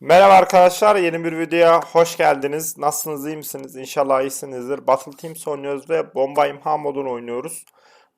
Merhaba arkadaşlar, yeni bir videoya hoş geldiniz. Nasılsınız, iyi misiniz? İnşallah iyisinizdir. Battle Teams oynuyoruz ve bomba imha modunu oynuyoruz.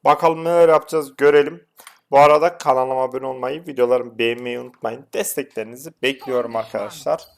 Bakalım neler yapacağız görelim. Bu arada kanalıma abone olmayı, videolarımı beğenmeyi unutmayın. Desteklerinizi bekliyorum arkadaşlar.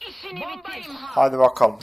Hadi bakalım.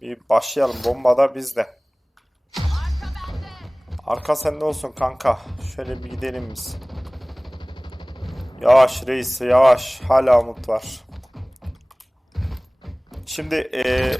Bir başlayalım. Bomba da bizde. Arka sende olsun kanka. Şöyle bir gidelim biz. Yavaş reis yavaş. Hala umut var. Şimdi eee,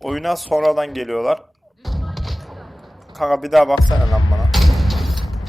oyuna sonradan geliyorlar. Kanka bir daha baksana lan bana.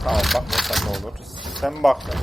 Tamam bakma sen ne olur. Sen bak lan.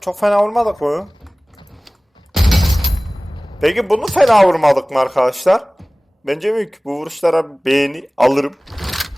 Çok fena vurmadık mı? Peki bunu fena vurmadık mı arkadaşlar? Bence mük. Bu vuruşlara beğeni alırım.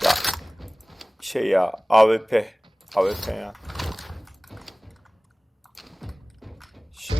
Ya şey ya AWP. AWP ya.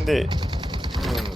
Şimdi hmm.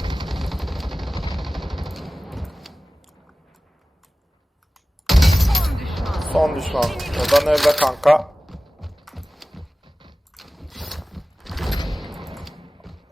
Son düşman. son düşman. O da nerede kanka?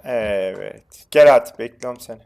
Evet. Gel hadi bekliyorum seni.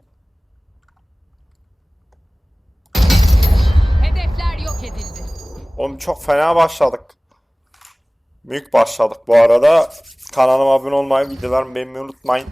Hedefler yok edildi. Oğlum çok fena başladık. Büyük başladık bu arada. Kanalıma abone olmayı, videolarımı beğenmeyi unutmayın.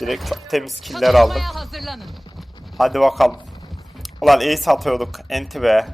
Direkt çok temiz killer hazırlanın. Hadi bakalım. Ulan iyi satıyorduk. Enti be.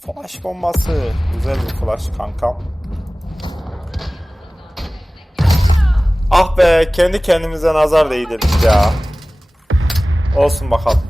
Flash bombası. Güzel bir flash kankam. Ah be kendi kendimize nazar değdirdik ya. Olsun bakalım.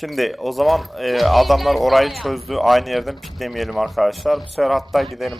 Şimdi o zaman e, adamlar orayı çözdü. Aynı yerden piklemeyelim arkadaşlar. Bu sefer hatta gidelim.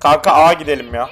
Kanka A gidelim ya.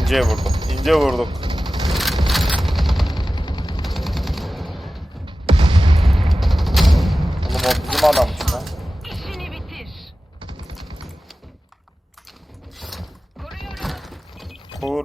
İnce vurduk. İnce vurduk.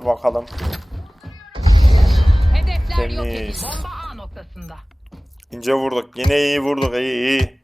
Bakalım. Hedefler yok Temiz. edildi. Bomba A noktasında. İnce vurduk. Yine iyi vurduk. İyi iyi.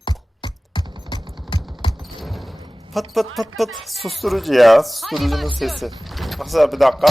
Pıt pıt pıt pıt. Susturucu ya. Susturucunun sesi. Mesela bir dakika.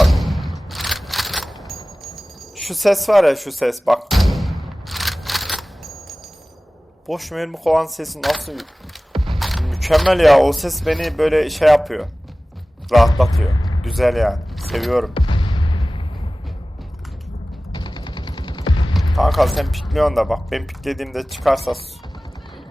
Şu ses var ya şu ses bak. Boş mermi kovan sesi nasıl mükemmel ya. O ses beni böyle şey yapıyor. Rahatlatıyor. Güzel yani. Seviyorum. Kanka sen pikliyorsun da bak ben piklediğimde çıkarsa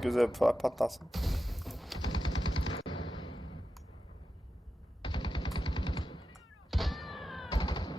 güzel pa- patlasın.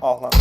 Ah lan.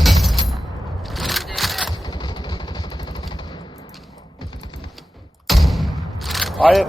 Hayır.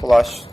Flash.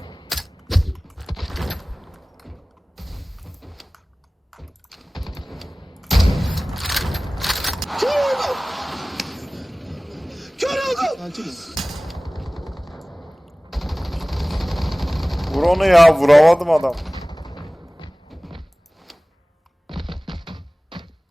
Vur onu ya vuramadım adam.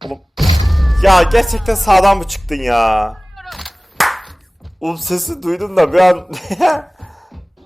Oğlum. Ya gerçekten sağdan mı çıktın ya? Oğlum sesi duydum da bir an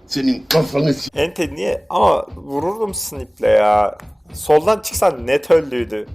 Senin kafanı s- Ente niye? Ama vururdum sniple ya. Soldan çıksan net öldüydü.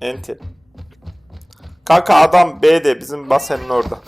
Ente. Kanka adam B'de bizim basenin orada.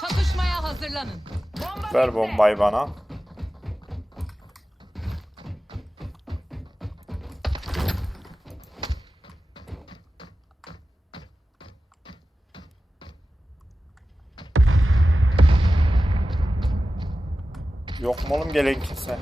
Çatışmaya hazırlanın. Bomba Ver bombayı bana. Yok mu oğlum gelen kimse?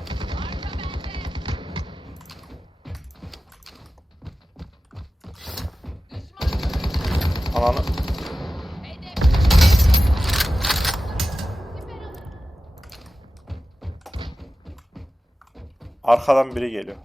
Arkadan biri geliyor.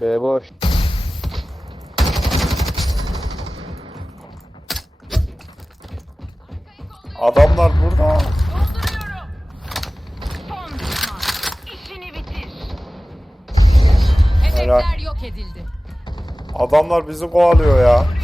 B boş. Adamlar burada. Dolduruyorum. Son düşman. İşini bitir. Hedefler yok edildi. Adamlar bizi kovalıyor ya.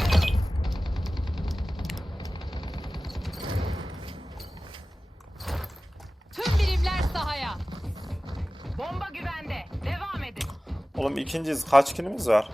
Oğlum ikinciyiz. Kaç kilimiz var?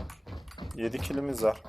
7 kilimiz var.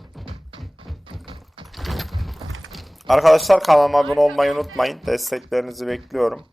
Arkadaşlar kanalıma abone olmayı unutmayın. Desteklerinizi bekliyorum.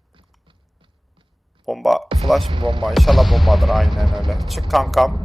Bomba, flash mı bomba? İnşallah bombadır. Aynen öyle. Çık kankam.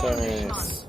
Temiz.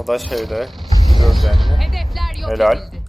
O da şeyde. Gözlerini. Hedefler yok Helal. edildi.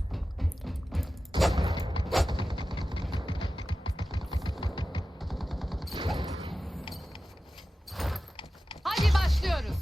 Hadi başlıyoruz.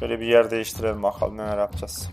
Şöyle bir yer değiştirelim bakalım neler yapacağız.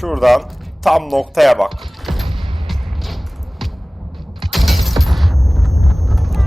Şuradan tam noktaya bak.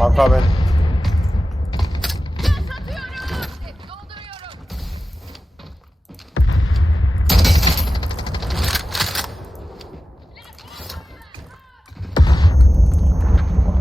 Kanka ben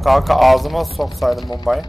kanka ağzıma soksaydım bombayı.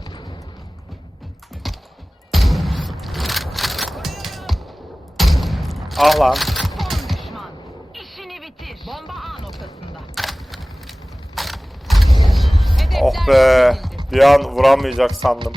Ah lan. Son düşman. İşini bitir. Bomba A noktasında. Oh be. Bir an vuramayacak sandım.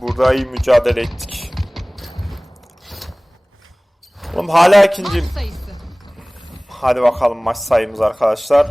Burada iyi mücadele ettik. Oğlum hala sayısı. Hadi bakalım maç sayımız arkadaşlar.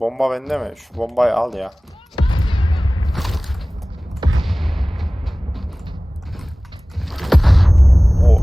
Bomba bende mi? Şu bombayı al ya. O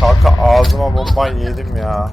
kanka ağzıma bombayı yedim ya.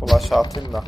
Flash atayım da.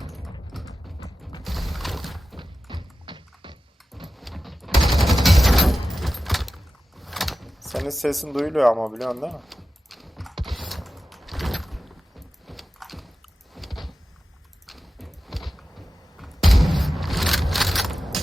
Senin sesin duyuluyor ama biliyorsun değil mi?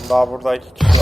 Daha burada iki kişi.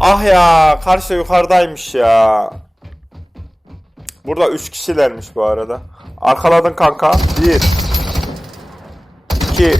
Ah ya karşı yukarıdaymış ya. Burada üç kişilermiş bu arada. Arkaladın kanka. Bir. İki.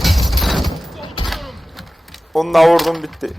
Onunla vurdum bitti.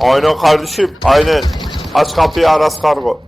Aynen kardeşim. Aynen. Aç kapıyı Aras Kargo.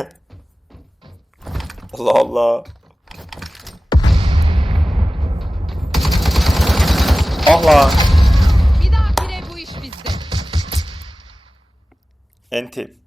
Allah Allah. Ah lan. Bir dahakine bu iş bizde. Enti.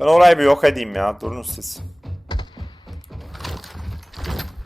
Ben orayı bir yok edeyim ya. Durun siz.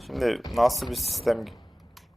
Şimdi nasıl bir sistem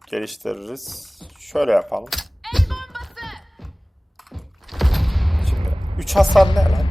geliştiririz? Şöyle yapalım. Şimdi 3 hasar ne lan?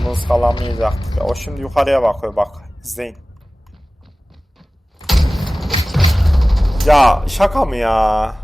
Bunu ıskalamayacaktık. O şimdi yukarıya bakıyor bak. İzleyin. Ya şaka mı ya?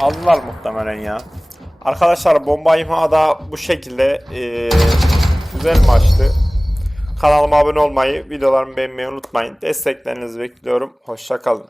Aldılar muhtemelen ya. Arkadaşlar bomba imha bu şekilde eee, güzel maçtı. Kanalıma abone olmayı, videolarımı beğenmeyi unutmayın. Desteklerinizi bekliyorum. Hoşçakalın.